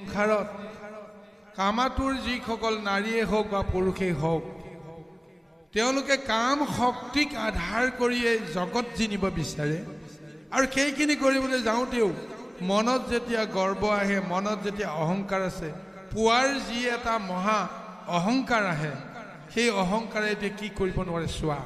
সংসাৰত কামাতুৰ যিসকল নাৰীয়ে হওক বা পুৰুষেই হওক, তেওঁলোকে কাম শক্তিক আধাৰ কৰিয়েই জগত জিনিব বিচাৰে। আৰু সেইখিনি কৰিবলৈ যাওঁতেও মনত যেতিয়া গৰ্ব আহে, মনত যেতিয়া অহংকাৰ আছে, পুৱাৰ যি এটা মহা অহংকাৰ আহে, সেই অহংকাৰে এতিয়া কি কৰিব নোৱাৰে চোৱা।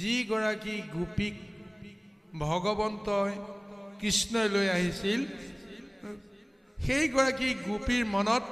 যিগৰাকী গোপীক ভগৱন্তই কৃষ্ণই লৈ আহিছিল সেইগৰাকী গোপীৰ মনত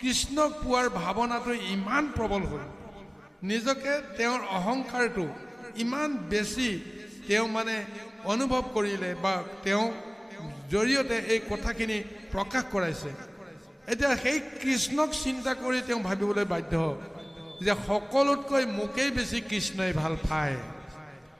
কৃষ্ণক পোৱাৰ ভাৱনাটো ইমান প্ৰবল হ'ল। নিজকে তেওঁৰ অহংকাৰটো ইমান বেছি তেওঁ মানে অনুভৱ কৰিলে বা তেওঁ জৰিয়তে এই কথাখিনি প্ৰকাশ কৰাইছে। এতিয়া সেই কৃষ্ণক চিন্তা কৰি তেওঁ ভাবিবলৈ বাধ্য যে সকলোতকৈ মোকেই বেছি কৃষ্ণই ভাল পায়।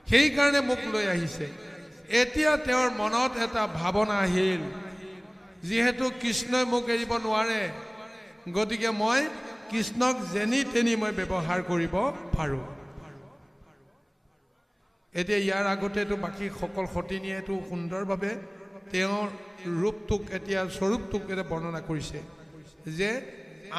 সেইকাৰণে মোক লৈ আহিছে। এতিয়া তেওঁৰ মনত এটা ভাৱনা আহিল। যিহেতু কৃষ্ণই মোক এৰিব নোৱাৰে গতিকে মই কৃষ্ণক যেনি তেনি মই ব্যৱহাৰ কৰিব পাৰোঁ। এতিয়া ইয়াৰ আগতেতো বাকী সকল সতিনীয়েতো সুন্দৰভাৱে তেওঁৰ ৰূপটোক এতিয়া স্বৰূপটোক এতিয়া বৰ্ণনা কৰিছে যে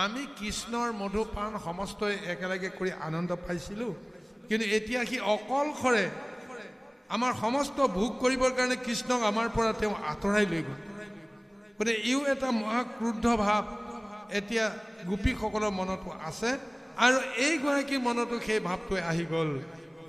আমি কৃষ্ণৰ মধুপান সমস্তই একেলগে কৰি আনন্দ পাইছিলোঁ কিন্তু এতিয়া সি অকলশৰে আমাৰ সমস্ত ভোগ কৰিবৰ কাৰণে কৃষ্ণক আমাৰ পৰা তেওঁ আঁতৰাই লৈ গ'ল। গতিকে ইও এটা মহাক্ৰুদ্ধ ভাৱ। এতিয়া গোপীসকলৰ মনতো আছে আৰু এইগৰাকীৰ মনতো সেই ভাৱটোৱে আহি গ'ল।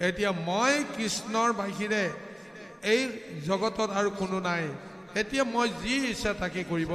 এতিয়া মই কৃষ্ণৰ বাহিৰে এই জগতত আৰু কোনো নাই। এতিয়া মই যি ইচ্ছা তাকে কৰিব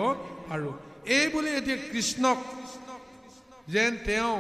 পাৰোঁ। এই বুলি এতিয়া কৃষ্ণক যেন তেওঁ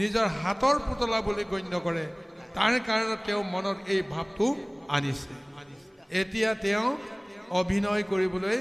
নিজৰ হাতৰ পুতলা বুলি গণ্য কৰে, তাৰ কাৰণে তেওঁ মনত এই ভাৱটো আনিছে। এতিয়া তেওঁ অভিনয় কৰিবলৈ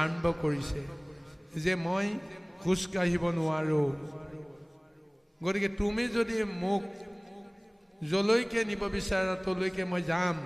আৰম্ভ কৰিছে। যে মই খোজকাঢ়িব নোৱাৰোঁ। গতিকে তুমি যদি মোক যলৈকে নিব বিচাৰা তলৈকে মই যাম।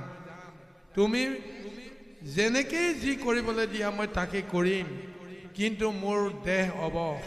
তুমি যেনেকেই যি কৰিবলৈ দিয়া মই তাকে কৰিম। কিন্তু মোৰ দেহ অৱস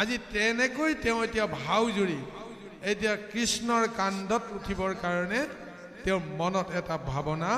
আজি তেনেকৈ তেওঁ এতিয়া ভাও জুৰি এতিয়া কৃষ্ণৰ কাণ্ডত উঠিবৰ কাৰণে তেওঁৰ মনত এটা ভাৱনা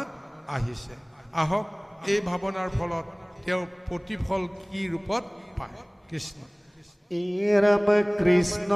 আহিছে। আহক, এই ভাৱনাৰ ফলত তেওঁৰ প্ৰতিফল কি ৰূপত পায়? কৃষ্ণ। ইরাম কৃষ্ণ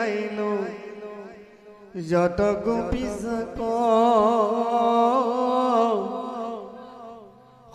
আইলো যত গোপীসক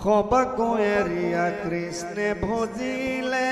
সবাক এৰিয়া কৃষ্ণে ভজিলে।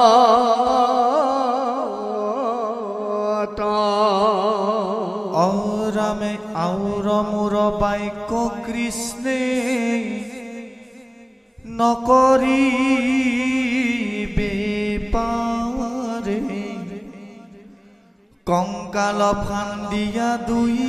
মোৰ বাক্য কৃষ্ণে নকৰি বেপাৰে কঙ্কাল ফান্দিয়া দুই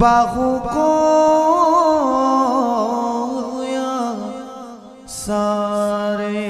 বাহু সাৰে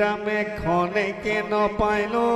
ৰামে খনে কেন পাইলো?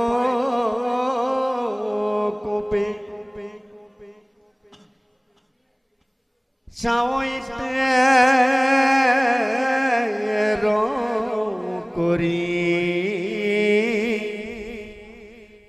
চাওয়াইতে করি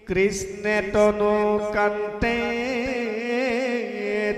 কৃষ্ণে তনু কান্তে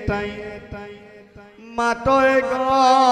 তাই মাতয় গলাতৰি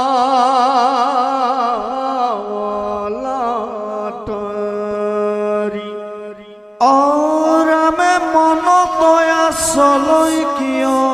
অৰামে মন তয়া চলৈ কিয়?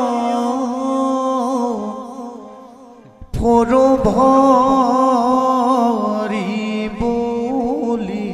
ভৰি বুলি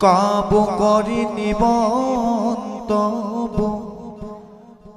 কাব কৰি নিবন্তব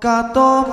কাতম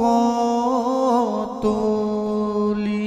কতলি।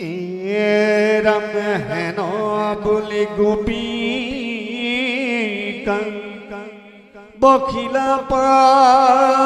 এৰাম হেন বুলি গোপী বখিলা পাতুনি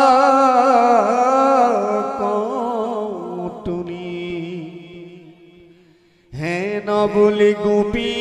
নবলি গোপী?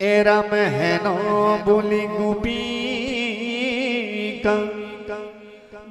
এরম হেন বলি গুপি?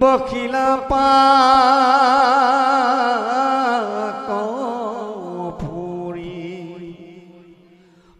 বখিলা পা পুরি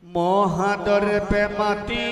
মহাদর পে মাতি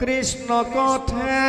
কৃষ্ণ কথে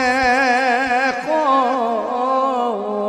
ক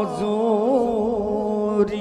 মজুরি।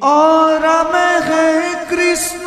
আরাম হে কৃষ্ণ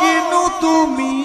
কিনু তুমি?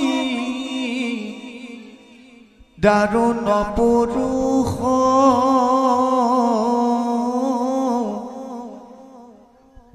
দারুণ পুরুষ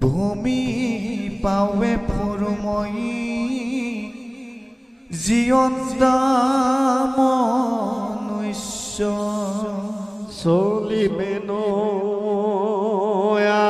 ভূমি পাওয়ে ফুরময়ী জীবন দাম নৈশ্য চলিবেনো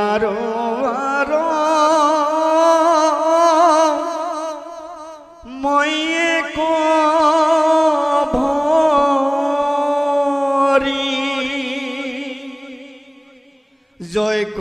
আরও আরও। ময়ে ভরি জয় ক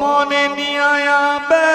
মনে নিয়াবে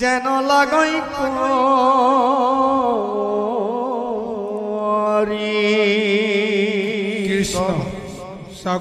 যেন লাগই কো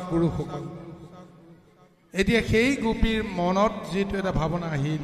গুৰুসকল এতিয়া সেই গোপীৰ মনত যিটো এটা ভাৱনা আহিল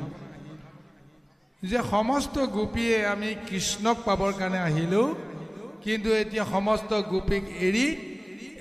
যে সমস্ত গোপীয়ে আমি কৃষ্ণক পাবৰ কাৰণে আহিলোঁ কিন্তু এতিয়া সমস্ত গোপীক এৰি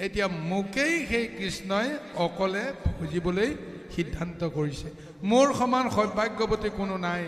এতিয়া মোকেই সেই কৃষ্ণই অকলে বুজিবলৈ সিদ্ধান্ত কৰিছে। মোৰ সমান সৌভাগ্যৱতী কোনো নাই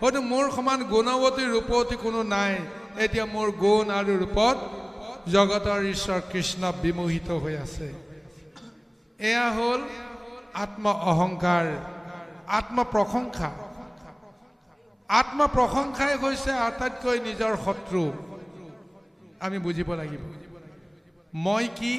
হয়তো মোৰ সমান গুণৱতী ৰূপৱতী কোনো নাই এতিয়া মোৰ গুণ আৰু ৰূপত জগতৰ ঈশ্বৰ কৃষ্ণ বিমোহিত হৈ আছে। এয়া হ'ল আত্ম অহংকাৰ আত্মপ্ৰশংসা আত্মপ্ৰশংসাই হৈছে আটাইতকৈ নিজৰ শত্ৰু। আমি বুজিব লাগিব। মই কি?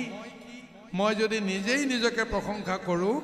মই যদি নিজেই নিজকে প্ৰশংসা কৰোঁ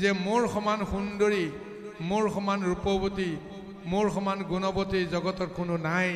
যে মোৰ সমান সুন্দৰী মোৰ সমান ৰূপৱতী মোৰ সমান গুণৱতী জগতত কোনো নাই।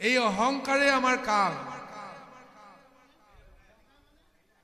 এই অহংকাৰে আমাৰ কাল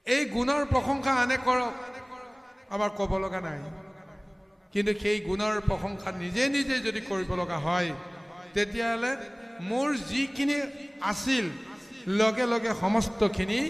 এই গুণৰ প্ৰশংসা আনে কৰক। আমাৰ ক'ব লগা নাই। কিন্তু সেই গুণৰ প্ৰশংসা নিজে নিজে যদি কৰিব লগা হয় তেতিয়াহ'লে মোৰ যিখিনি আছিল লগে লগে সমস্তখিনি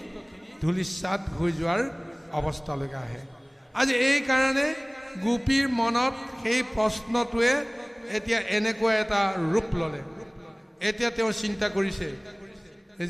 ধূলিচাত হৈ যোৱাৰ অৱস্থালৈকে আহে। আজি এই কাৰণে গোপীৰ মনত সেই প্ৰশ্নটোৱে এতিয়া এনেকুৱা এটা ৰূপ ল'লে। এতিয়া তেওঁ চিন্তা কৰিছে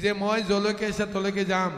যে মই যলৈকে ইচ্ছা তলৈকে যাম।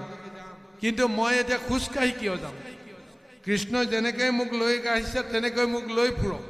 কিন্তু মই এতিয়া খোজকাঢ়ি কিয় যাম? কৃষ্ণই যেনেকৈ মোক লৈ আহিছে তেনেকৈ মোক লৈ ফুৰক।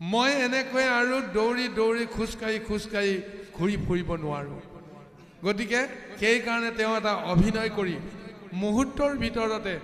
মই এনেকৈ আৰু দৌৰি দৌৰি খোজকাঢ়ি খোজকাঢ়ি ঘূৰি ফুৰিব নোৱাৰোঁ। গতিকে সেইকাৰণে তেওঁ এটা অভিনয় কৰি মুহূৰ্তৰ ভিতৰতে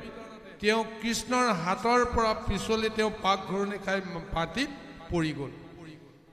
তেওঁ কৃষ্ণৰ হাতৰ পৰা পিছলি তেওঁ পাকঘূৰণি খাই পাতিত পৰি গ'ল।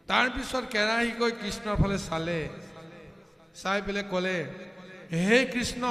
তাৰপিছত কেৰাহীকৈ কৃষ্ণৰ ফালে চালে। চাই পেলাই ক'লে হে কৃষ্ণ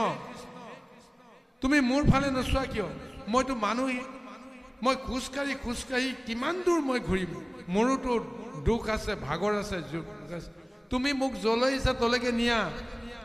তুমি মোৰ ফালে নোচোৱা কিয়? মইতো মানুহেই মই খোজকাঢ়ি খোজকাঢ়ি কিমান দূৰ মই ঘূৰিম? মোৰোতো দুখ আছে, ভাগৰ আছে যুগ আছে। তুমি মোক যলৈ ইচ্ছা তলৈকে নিয়া,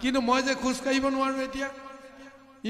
কিন্তু মই যে খোজকাঢ়িব নোৱাৰোঁ এতিয়া,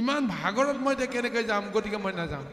ইমান ভাগৰত মই এতিয়া কেনেকৈ যাম, গতিকে মই নাযাম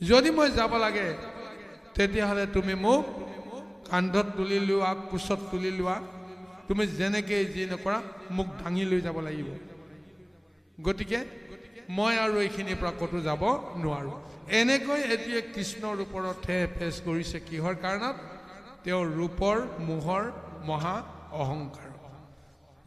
যদি মই যাব লাগে, তেতিয়াহ'লে তুমি মোক কান্ধত তুলি লোৱা, কোচত তুলি লোৱা। তুমি যেনেকৈ যি নকৰা, মোক দাঙি লৈ যাব লাগিব। গতিকে মই আৰু এইখিনিৰ পৰা ক'তো যাব নোৱাৰোঁ। এনেকৈ এতিয়া কৃষ্ণৰ ওপৰত ঠেহ ফেচ কৰিছে কিহৰ কাৰণত? তেওঁৰ ৰূপৰ মোহৰ মহা অহংকাৰ।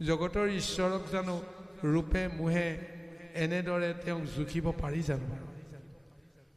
জগতৰ ঈশ্বৰক জানো ৰূপে মোহে এনেদৰে তেওঁক জুখিব পাৰি জানো?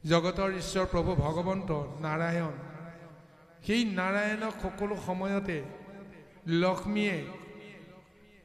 জগতৰ ঈশ্বৰ প্ৰভু ভগৱন্ত নাৰায়ণ। সেই নাৰায়ণক সকলো সময়তে লক্ষ্মীয়ে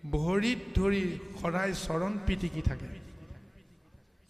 ভৰিত ধৰি সদায় চৰণ পিটিকি থাকে।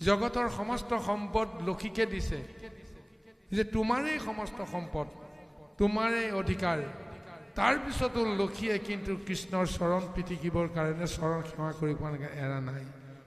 জগতৰ সমস্ত সম্পদ লক্ষীকে দিছে। যে তোমাৰেই সমস্ত সম্পদ তোমাৰেই অধিকাৰ। তাৰপিছতো লক্ষীয়ে কিন্তু কৃষ্ণৰ চৰণ পিটিকিবৰ কাৰণে চৰণ সেৱা কৰিব এৰা নাই।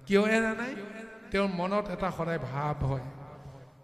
কিয় এৰা নাই? তেওঁৰ মনত এটা সদায় ভাৱ হয়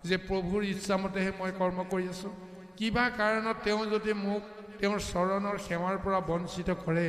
যে প্ৰভুৰ ইচ্ছামতেহে মই কৰ্ম কৰি আছোঁ। কিবা কাৰণত তেওঁ যদি মোক তেওঁৰ চৰণৰ সেৱাৰ পৰা বঞ্চিত কৰে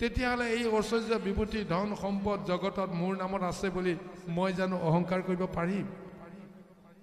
তেতিয়াহ'লে এই ঐশ্বৰ্য বিভূতি ধন সম্পদ জগতত মোৰ নামত আছে বুলি মই জানো অহংকাৰ কৰিব পাৰিম।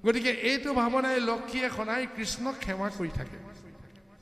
গতিকে এইটো ভাৱনাই লক্ষীয়ে সদায় কৃষ্ণক সেৱা কৰি থাকে।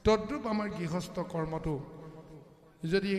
তদ্ৰূপ আমাৰ গৃহস্থ কৰ্মটো যদি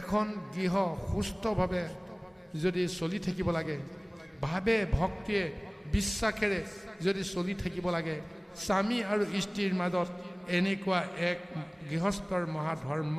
এখন গৃহ সুস্থভাৱে যদি চলি থাকিব লাগে ভাৱে ভক্তিয়ে বিশ্বাসেৰে যদি চলি থাকিব লাগে স্বামী আৰু স্ত্ৰীৰ মাজত এনেকুৱা এক গৃহস্থৰ মহাধৰ্ম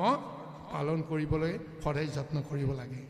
পালন কৰিবলৈ সদায় যত্ন কৰিব লাগে।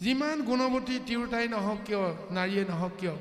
যিমান গুণৱতী তিৰোতাই নহওক কিয় নাৰীয়ে নহওক কিয়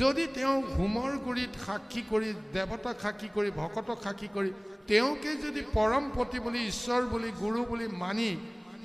যদি তেওঁ হোমৰ গুৰিত সাক্ষী কৰি দেৱতাক সাক্ষী কৰি ভকতক সাক্ষী কৰি তেওঁকে যদি পৰম পতি বুলি ঈশ্বৰ বুলি গুৰু বুলি মানি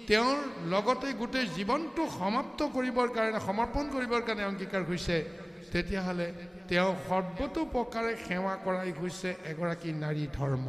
তেওঁৰ লগতে গোটেই জীৱনটো সমাপ্ত কৰিবৰ কাৰণে সমৰ্পণ কৰিবৰ কাৰণে অংগীকাৰ হৈছে তেতিয়াহ'লে তেওঁ সৰ্বতো প্ৰকাৰে সেৱা কৰাই হৈছে এগৰাকী নাৰী ধৰ্ম।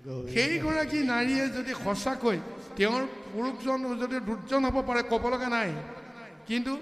সেইগৰাকী নাৰীয়ে যদি সঁচাকৈ তেওঁৰ পুৰুষজন যদি দুৰ্জন হ'ব পাৰে ক'ব লগা নাই। কিন্তু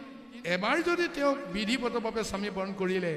এবাৰ যদি তেওঁক বিধিগতভাৱে স্বামী বৰণ কৰিলে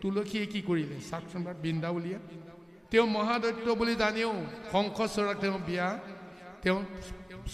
তুলসীয়ে কি কৰিলে? চাওকচোন বাৰু বৃন্দাৱলীয়ে তেওঁ মহাদৈত্য বুলি জানিও শংখচৰাক তেওঁ বিয়া তেওঁ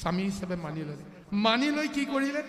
স্বামী হিচাপে মানি ল'লে। মানি লৈ কি কৰিলে?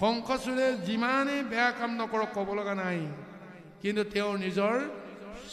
শংখচূড়ে যিমানেই বেয়া কাম নকৰক ক'ব লগা নাই। কিন্তু তেওঁ নিজৰ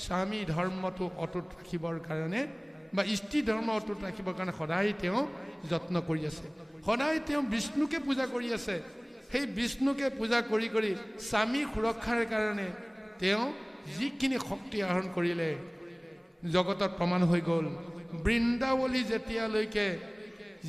স্বামী ধৰ্মটো অটুট ৰাখিবৰ কাৰণে বা স্ত্ৰী ধৰ্ম অটুট ৰাখিবৰ কাৰণে সদায় তেওঁ যত্ন কৰি আছে। সদায় তেওঁ বিষ্ণুকে পূজা কৰি আছে। সেই বিষ্ণুকে পূজা কৰি কৰি স্বামী সুৰক্ষাৰ কাৰণে তেওঁ যিখিনি শক্তি আহৰণ কৰিলে জগতত প্ৰমাণ হৈ গ'ল। বৃন্দাৱলী যেতিয়ালৈকে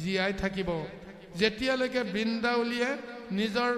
জীয়াই থাকিব যেতিয়ালৈকে বৃন্দাৱলীয়ে নিজৰ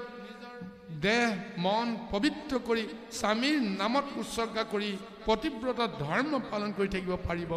দেহ মন পবিত্ৰ কৰি স্বামীৰ নামত উৎসৰ্গা কৰি প্ৰতিব্ৰত ধৰ্ম পালন কৰি থাকিব পাৰিব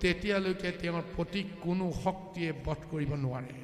তেতিয়ালৈকে তেওঁৰ প্ৰতি কোনো শক্তিয়ে বধ কৰিব নোৱাৰে।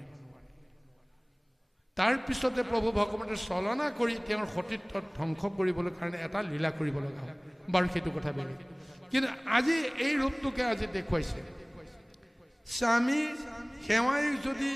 তাৰ পিছতে প্ৰভু ভগৱতে চলনা কৰি তেওঁৰ সতীত্ব ধ্বংস কৰিবলৈ কাৰণে এটা লীলা কৰিব লগা হয় বাৰু সেইটো কথা বেলেগ। কিন্তু আজি এই ৰূপটোকে আজি দেখুৱাইছে। স্বামী, সেৱাই যদি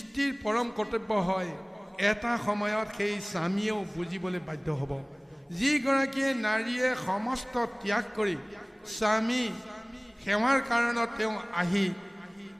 স্ত্ৰীৰ পৰম কৰ্তব্য হয়, এটা সময়ত সেই স্বামীয়েও বুজিবলৈ বাধ্য হ'ব। যিগৰাকীয়ে নাৰীয়ে সমস্ত ত্যাগ কৰি স্বামী সেৱাৰ কাৰণত তেওঁ আহি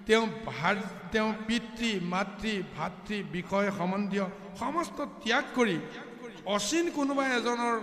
তেওঁ তেওঁ পিতৃ মাতৃ ভাতৃ বিষয় সম্বন্ধীয় সমস্ত ত্যাগ কৰি অচিন কোনোবা এজনৰ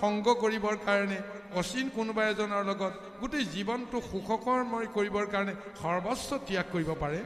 সংগ কৰিবৰ কাৰণে অচিন কোনোবা এজনৰ লগত গোটেই জীৱনটো সুখকৰময় কৰিবৰ কাৰণে সৰ্বস্ব ত্যাগ কৰিব পাৰে।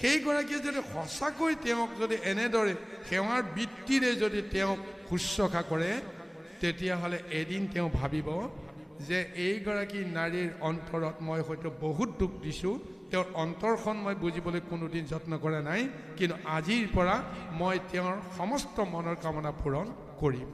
সেইগৰাকীয়ে যদি সঁচাকৈ তেওঁক যদি এনেদৰে সেৱাৰ বৃত্তিৰে যদি তেওঁক শুশ্ৰূষা কৰে তেতিয়াহ'লে এদিন তেওঁ ভাবিব যে এইগৰাকী নাৰীৰ অন্তৰত মই হয়তো বহুত দুখ দিছোঁ তেওঁৰ অন্তৰখন মই বুজিবলৈ কোনোদিন যত্ন কৰা নাই কিন্তু আজিৰ পৰা মই তেওঁৰ সমস্ত মনৰ কামনা পূৰণ কৰিম।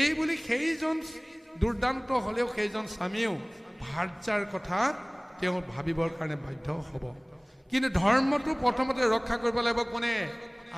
এই বুলি সেইজন দুৰ্দান্ত হ'লেও সেইজন স্বামীয়েও ভাৰ্যাৰ কথা তেওঁ ভাবিবৰ কাৰণে বাধ্য হ'ব। কিন্তু ধৰ্মটো প্ৰথমতে ৰক্ষা কৰিব লাগিব কোনে?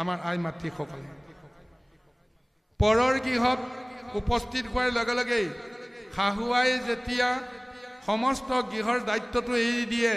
আমাৰ আই মাতৃসকলে। পৰৰ গৃহত উপস্থিত হোৱাৰ লগে লগেই শাহুৱাই যেতিয়া সমস্ত গৃহৰ দায়িত্বটো এৰি দিয়ে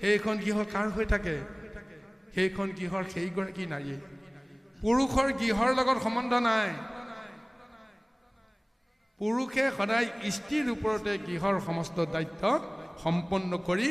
সেইখন গৃহ কাৰ হৈ থাকে? সেইখন গৃহৰ সেইগৰাকী নাৰীয়ে। পুৰুষৰ গৃহৰ লগত সম্বন্ধ নাই। পুৰুষে সদায় স্ত্ৰীৰ ওপৰতে গৃহৰ সমস্ত দায়িত্ব সম্পন্ন কৰি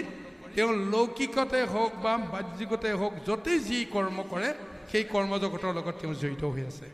তেওঁ লৌকিকতে হওক বা বাহ্যিকতে হওক য'তেই যি কৰ্ম কৰে সেই কৰ্মজগতৰ লগত তেওঁ জড়িত হৈ আছে।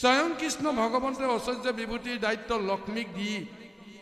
স্বয়ং কৃষ্ণ ভগৱন্তে ঐশ্বৰ্য বিভূতিৰ দায়িত্ব লক্ষ্মীক দি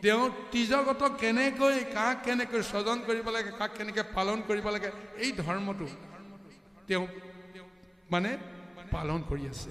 তেওঁ ত্ৰিজগত কেনেকৈ কাক কেনেকৈ স্বজন কৰিব লাগে, কাক কেনেকৈ পালন কৰিব লাগে, এই ধৰ্মটো তেওঁ মানে পালন কৰি আছে।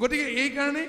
গতিকে এইকাৰণে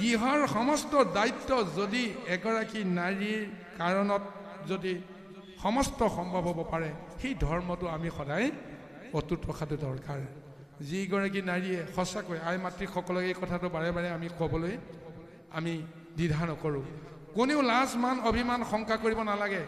গৃহৰ সমস্ত দায়িত্ব যদি এগৰাকী নাৰীৰ কাৰণত যদি সমস্ত সম্ভৱ হ'ব পাৰে, সেই ধৰ্মটো আমি সদায় অটুট ৰখাটো দৰকাৰ। যিগৰাকী নাৰীয়ে সঁচাকৈ আই মাতৃসকলক এই কথাটো বাৰে বাৰে আমি ক'বলৈ আমি দ্বিধা নকৰোঁ। কোনেও লাজ, মান, অভিমান, শংকা কৰিব নালাগে।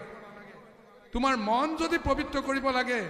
তোমাৰ মন যদি পবিত্ৰ কৰিব লাগে,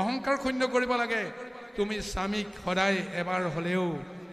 অহংকাৰ শূন্য কৰিব লাগে, তুমি স্বামীক সদায় এবাৰ হ'লেও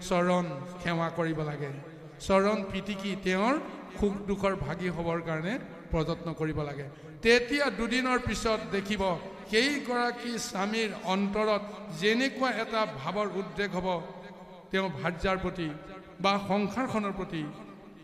চৰণ সেৱা কৰিব লাগে। চৰণ পিটিকি তেওঁৰ সুখ দুখৰ ভাগী হ'বৰ কাৰণে প্ৰযত্ন কৰিব লাগে। তেতিয়া দুদিনৰ পিছত দেখিব, সেইগৰাকী স্বামীৰ অন্তৰত যেনেকুৱা এটা ভাৱৰ উদ্ৰেক হ'ব, তেওঁ ভাৰ্যাৰ প্ৰতি বা সংসাৰখনৰ প্ৰতি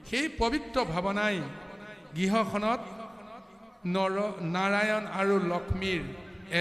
সেই পবিত্ৰ ভাৱনাই গৃহখনত নৰ, নাৰায়ণ আৰু লক্ষ্মীৰ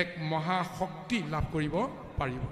এক মহাশক্তি লাভ কৰিব পাৰিব।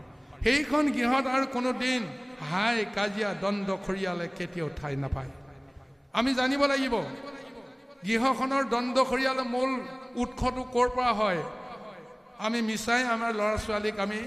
সেইখন গৃহত আৰু কোনো দিন হাই কাজিয়া দ্বন্দ্ব খৰিয়ালে কেতিয়াও ঠাই নাপায়। আমি জানিব লাগিব, গৃহখনৰ দ্বন্দ্ব খৰিয়ালে মূল উৎসটো ক'ৰ পৰা হয়? আমি মিছাই আমাৰ ল'ৰা ছোৱালীক আমি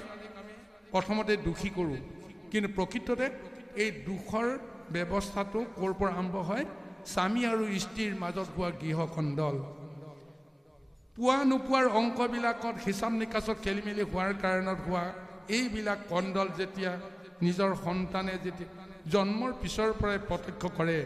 প্ৰথমতে দোষী কৰোঁ। কিন্তু প্ৰকৃততে এই দুখৰ ব্যৱস্থাটো ক'ৰ পৰা আৰম্ভ হয়? স্বামী আৰু স্ত্ৰীৰ মাজত হোৱা গৃহকণ্ডল পোৱা নোপোৱাৰ অংকবিলাকত হিচাপ নিকাচত খেলি মেলি হোৱাৰ কাৰণত হোৱা এইবিলাক কণ্ডল যেতিয়া নিজৰ সন্তানে যেতিয়া জন্মৰ পিছৰ পৰাই প্ৰত্যক্ষ কৰে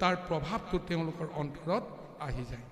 তাৰ প্ৰভাৱটো তেওঁলোকৰ অন্তৰত আহি যায়।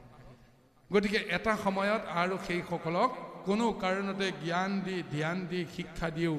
গতিকে এটা সময়ত আৰু সেইসকলক কোনো কাৰণতে জ্ঞান দি ধ্যান দি শিক্ষা দিও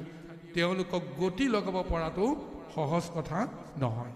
তেওঁলোকক গতি লগাব পৰাটো সহজ কথা নহয়।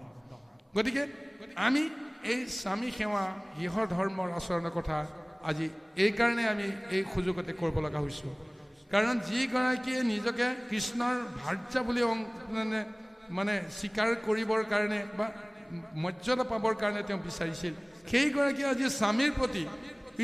গতিকে আমি এই স্বামী সেৱা গৃহ ধৰ্মৰ আচৰণৰ কথা আজি এইকাৰণে আমি এই সুযোগতে কৰিব লগা হৈছোঁ। কাৰণ যিগৰাকীয়ে নিজকে কৃষ্ণৰ ভাৰ্যা বুলি মানে মানে স্বীকাৰ কৰিবৰ কাৰণে বা মৰ্যাদা পাবৰ কাৰণে তেওঁ বিচাৰিছিল, সেইগৰাকীয়ে আজি স্বামীৰ প্ৰতি,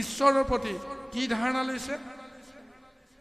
ঈশ্বৰৰ প্ৰতি কি ধাৰণা লৈছে?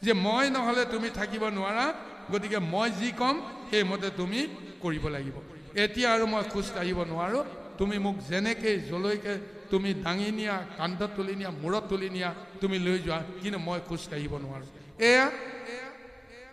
যে মই নহ'লে তুমি থাকিব নোৱাৰা, গতিকে মই যি ক'ম সেইমতে তুমি কৰিব লাগিব। এতিয়া আৰু মই খোজ কাঢ়িব নোৱাৰোঁ। তুমি মোক যেনেকৈ যলৈকে তুমি দাঙি নিয়া, কান্ধত তুলি নিয়া, মূৰত তুলি নিয়া, তুমি লৈ যোৱা, কিন্তু মই খোজ কাঢ়িব নোৱাৰোঁ। এয়া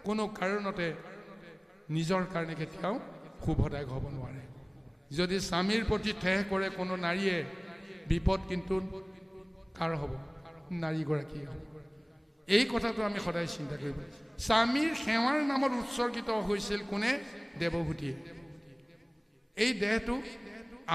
কোনো কাৰণতে নিজৰ কাৰণে কেতিয়াও শুভদায়ক হ'ব নোৱাৰে। যদি স্বামীৰ প্ৰতি ঠেহ কৰে কোনো নাৰীয়ে, বিপদ কিন্তু কাৰ হ'ব? নাৰীগৰাকী হ'ব। এই কথাটো আমি সদায় চিন্তা কৰিব। স্বামীৰ সেৱাৰ নামত উৎসৰ্গিত হৈছিল কোনে? দেৱভূতিয়ে এই দেহটো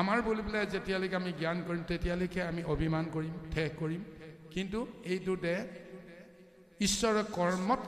আমাৰ বুলি পেলাই যেতিয়ালৈকে আমি জ্ঞান কৰিম তেতিয়ালৈকে আমি অভিমান কৰিম ঠেহ কৰিম। কিন্তু এইটো দেহ ঈশ্বৰৰ কৰ্মত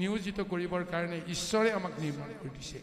নিয়োজিত কৰিবৰ কাৰণে ঈশ্বৰে আমাক নিৰ্মাণ কৰি দিছে।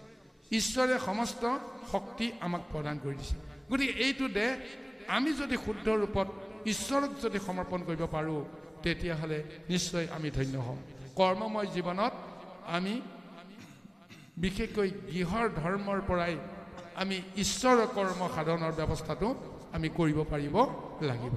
ঈশ্বৰে সমস্ত শক্তি আমাক প্ৰদান কৰি দিছে। গতিকে এইটো দেহ আমি যদি শুদ্ধ ৰূপত ঈশ্বৰক যদি সমৰ্পণ কৰিব পাৰোঁ তেতিয়াহ'লে নিশ্চয় আমি ধন্য হ'ম। কৰ্মময় জীৱনত আমি বিশেষকৈ গৃহৰ ধৰ্মৰ পৰাই আমি ঈশ্বৰৰ কৰ্ম সাধনৰ ব্যৱস্থাটো আমি কৰিব পাৰিব লাগিব।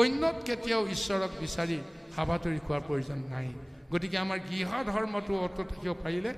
অন্যত কেতিয়াও ঈশ্বৰক বিচাৰি হাবাতৰি খোৱাৰ প্ৰয়োজন নাই। গতিকে আমাৰ গৃহ ধৰ্মটো অটুট থাকিব পাৰিলে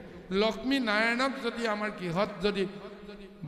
লক্ষ্মী নাৰায়ণক যদি আমাৰ গৃহত যদি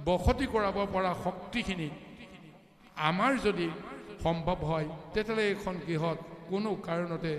বসতি কৰাব পৰা শক্তিখিনি আমাৰ যদি সম্ভৱ হয় তেতিয়াহ'লে এইখন গৃহত কোনো কাৰণতে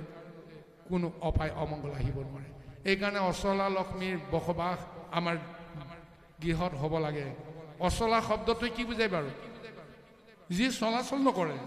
কোনো অপায় অমংগল আহিব নোৱাৰে। এইকাৰণে অচলা লক্ষ্মীৰ বসবাস আমাৰ গৃহত হ'ব লাগে। অচলা শব্দটোৱে কি বুজায় বাৰু? যি চলাচল নকৰে,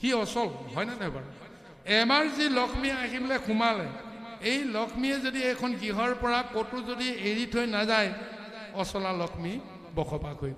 সি অচল হয়নে নহয় বাৰু? এবাৰ যি লক্ষ্মী আহি পেলাই সোমালে, এই লক্ষ্মীয়ে যদি এইখন গৃহৰ পৰা ক'তো যদি এৰি থৈ নাযায়, অচলা লক্ষ্মী বসবাস গ'ল।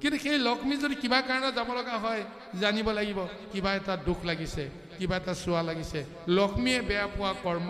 কিন্তু সেই লক্ষ্মী যদি কিবা কাৰণত যাব লগা হয়, জানিব লাগিব, কিবা এটা দুখ লাগিছে। কিবা এটা চোৱা লাগিছে। লক্ষ্মীয়ে বেয়া পোৱা কৰ্ম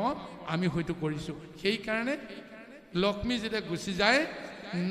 আমি হয়তো কৰিছোঁ। সেইকাৰণে লক্ষ্মী যেতিয়া গুচি যায়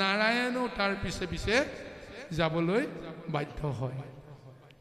নাৰায়ণো তাৰ পিছে পিছে যাবলৈ বাধ্য হয়।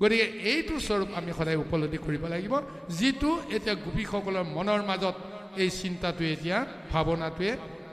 গতিকে এইটো স্বৰূপ আমি সদায় উপলব্ধি কৰিব লাগিব। যিটো এতিয়া গোপীসকলৰ মনৰ মাজত এই চিন্তাটোৱে এতিয়া ভাৱনাটোৱে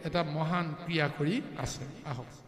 এটা মহান ক্ৰিয়া কৰি আছে। আহক।